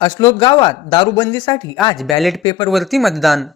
अस्लोद गावात दारूबंदीसाठी आज बॅलेट पेपरवरती मतदान.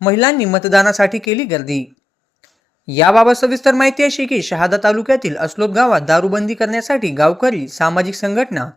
महिलांनी मतदानासाठी केली गर्दी. याबाबत सविस्तर माहिती अशी की शहादा तालुक्यातील अस्लोद गावात दारूबंदी करण्यासाठी गावकरी सामाजिक संघटना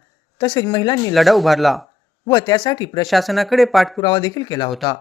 तसेच महिलांनी लढा उभारला व त्यासाठी प्रशासनाकडे पाठपुरावा देखील केला होता.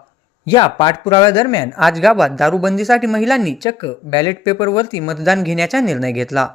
या पाठपुराव्यादरम्यान आज गावात दारूबंदीसाठी महिलांनी चक्क बॅलेट पेपरवरती मतदान घेण्याचा निर्णय घेतला.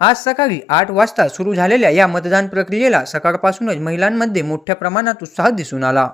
आज सकाळी आठ वाजता सुरू झालेल्या या मतदान प्रक्रियेला सकाळपासूनच महिलांमध्ये मोठ्या प्रमाणात उत्साह दिसून आला.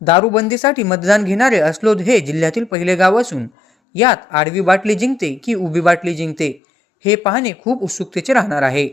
दारूबंदीसाठी मतदान घेणारे असलोद हे जिल्ह्यातील पहिले गाव असून यात आडवी बाटली जिंकते की उभी बाटली जिंकते हे पाहणे खूप उत्सुकतेचे राहणार आहे.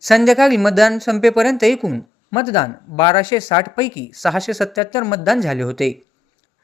संध्याकाळी मतदान संपेपर्यंत एकूण मतदान बाराशे साठपैकी सहाशे सत्याहत्तर मतदान झाले होते.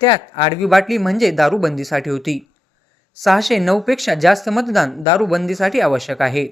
त्यात आडवी बाटली म्हणजे दारूबंदीसाठी होती. सहाशे नऊपेक्षा जास्त मतदान दारूबंदीसाठी आवश्यक आहे.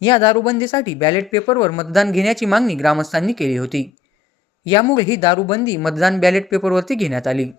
या दारूबंदीसाठी बॅलेट पेपरवर मतदान घेण्याची मागणी ग्रामस्थांनी केली होती. यामुळे ही दारूबंदी मतदान बॅलेट पेपरवरती घेण्यात आली.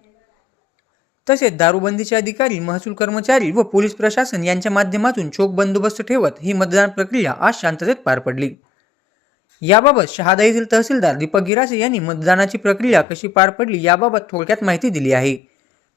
तसेच दारूबंदीचे अधिकारी महसूल कर्मचारी व पोलीस प्रशासन यांच्या माध्यमातून चोख बंदोबस्त ठेवत ही मतदान प्रक्रिया आज शांततेत पार पडली. याबाबत शहादा येथील तहसीलदार दीपक गिरासे यांनी मतदानाची प्रक्रिया कशी पार पडली याबाबत थोडक्यात माहिती दिली आहे.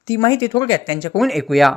ती माहिती थोडक्यात त्यांच्याकडून ऐकूया.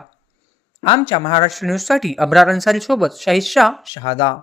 आमच्या महाराष्ट्र न्यूजसाठी अब्रार अन्सारी सोबत शाहिद शाह शहादा.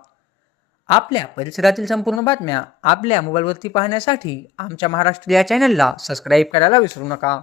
आपल्या परिसरातील संपूर्ण बातम्या आपल्या मोबाईलवरती पाहण्यासाठी आमच्या महाराष्ट्र या चॅनलला सबस्क्राईब करायला विसरू नका.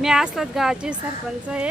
मी असतात गावाची सरपंच आहे.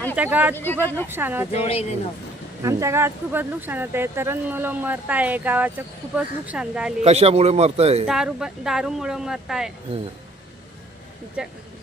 आमच्या गावात खूपच नुकसान होते. आमच्या गावात खूपच नुकसान होते तरुण मुलं मरत आहे गावाचं खूपच नुकसान झाले कशामुळे मरताय? दारू दारूमुळं मरत आहे हं.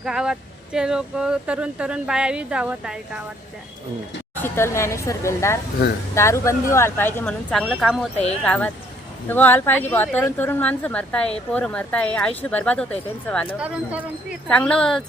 गावातचे लोक तरुण तरुण बाया बी धावत आहे गावातच्या. शीतल ज्ञानेश्वर बेलदार. दारूबंदी व्हायला पाहिजे म्हणून चांगलं काम होत आहे गावात. तर व्हायला पाहिजे बुवा. तरुण तरुण माणसं मरताय पोरं मरताय आयुष्य बरबाद होत आहे त्यांचं वालं. चांगलं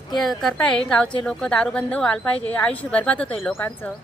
करताय गावचे लोक. दारूबंद व्हायला पाहिजे. आयुष्य बरबाद होत आहे लोकांचं.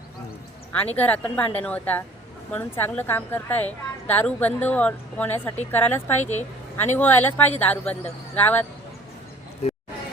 आणि घरात पण भांडण होता. म्हणून चांगलं काम करताय. दारू बंद हो- होण्यासाठी करायलाच पाहिजे आणि व्हायलाच पाहिजे दारू बंद. गावात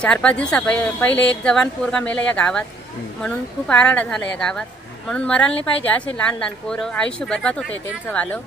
चार पाच दिवसा पहि- पहिले एक जवान पोरगा मेला या गावात. म्हणून खूप आराडा झाला या गावात. म्हणून मरायला नाही पाहिजे असे लहान लहान पोरं. आयुष्य बरबाद होते त्यांचं वालं.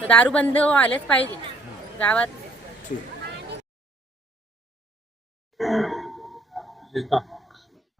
तर दारू बंद व्हायलाच पाहिजे. गावात.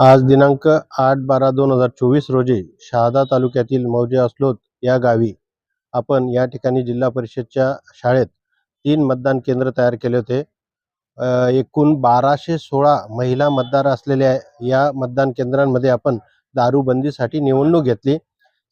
आज दिनांक आठ बारा दोन हजार चोवीस रोजी शहादा तालुक्यातील मौजे असलोत या गावी आपण या ठिकाणी जिल्हा परिषदच्या शाळेत तीन मतदान केंद्र तयार केले होते. एकूण बाराशे सोळा महिला मतदार असलेल्या या मतदान केंद्रांमध्ये आपण दारूबंदीसाठी निवडणूक घेतली.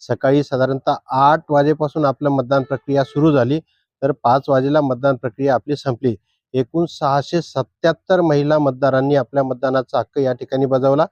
सकाळी साधारणतः आठ वाजेपासून आपलं मतदान प्रक्रिया सुरू झाली. तर पाच वाजेला मतदान प्रक्रिया आपली संपली. एकूण सहाशे सत्याहत्तर महिला मतदारांनी आपल्या मतदानाचा हक्क या ठिकाणी बजावला.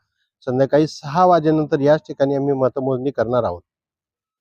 संध्याकाळी सहा वाजेनंतर याच ठिकाणी आम्ही मतमोजणी करणार आहोत.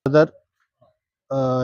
सदर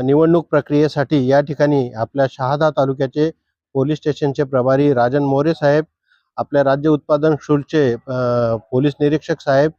निवडणूक प्रक्रियेसाठी या ठिकाणी आपल्या शहादा तालुक्याचे पोलीस स्टेशनचे प्रभारी राजन मोरे साहेब आपल्या राज्य उत्पादन शुल्कचे पोलीस निरीक्षक साहेब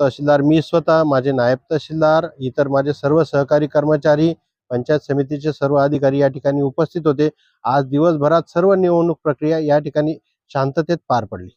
तहसीलदार मी स्वतः माझे नायब तहसीलदार इतर माझे सर्व सहकारी कर्मचारी पंचायत समितीचे सर्व अधिकारी या ठिकाणी उपस्थित होते. आज दिवसभरात सर्व निवडणूक प्रक्रिया या ठिकाणी शांततेत पार पडली.